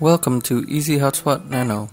Welcome to Easy Hotspot Nano.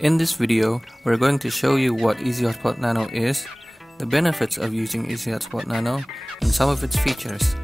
In this video, we're going to show you what Easy Hotspot Nano is, the benefits of using Easy Hotspot Nano, and some of its features.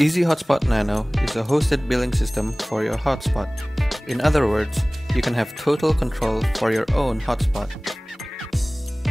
Easy Hotspot Nano is a hosted billing system for your hotspot. In other words, you can have total control for your own hotspot.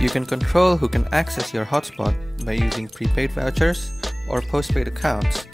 You can control who can access your hotspot by using prepaid vouchers or postpaid accounts.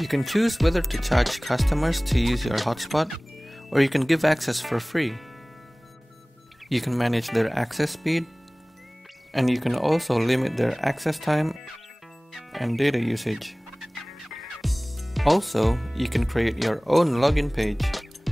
You can choose whether to charge customers to use your hotspot or you can give access for free. You can manage their access speed and you can also limit their access time and data usage. Also, you can create your own login page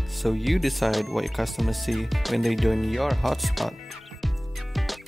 so you decide what your customers see when they join your hotspot.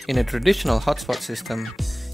In a traditional hotspot system,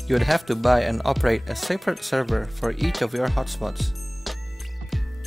you would have to buy and operate a separate server for each of your hotspots.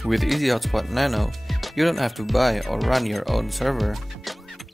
With Easy Hotspot Nano, you don't have to buy or run your own server.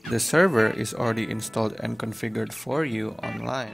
The server is already installed and configured for you online.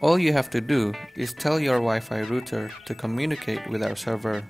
All you have to do is tell your Wi-Fi router to communicate with our server.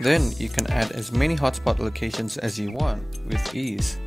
Then you can add as many hotspot locations as you want with ease.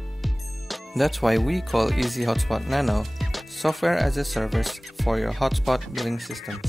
That's why we call Easy Hotspot Nano software as a service for your hotspot billing system.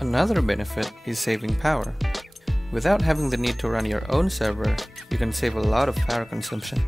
Another benefit is saving power. Without having the need to run your own server, you can save a lot of power consumption.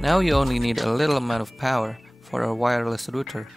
Now you only need a little amount of power for a wireless router.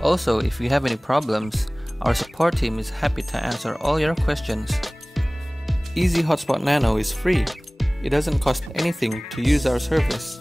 Also, if you have any problems, our support team is happy to answer all your questions. Easy Hotspot Nano is free. It doesn't cost anything to use our service.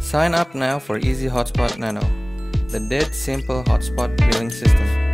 Sign up now for Easy Hotspot Nano, the dead simple hotspot billing system.